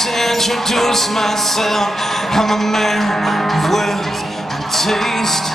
to introduce myself. I'm a man of wealth and taste.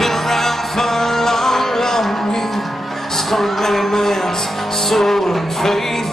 Been around for a long, long year. Stole many man's soul and faith.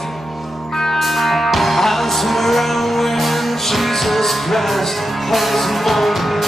I around when Jesus Christ has a moment.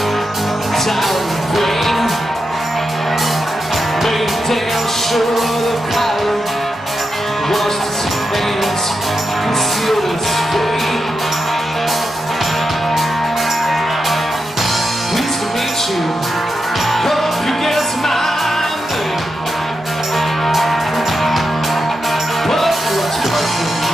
Down in. Made damn sure the Pilate washed his face, conceal his face.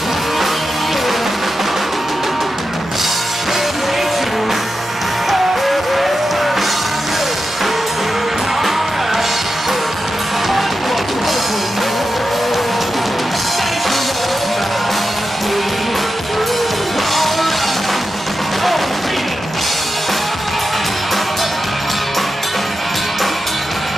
Yeah.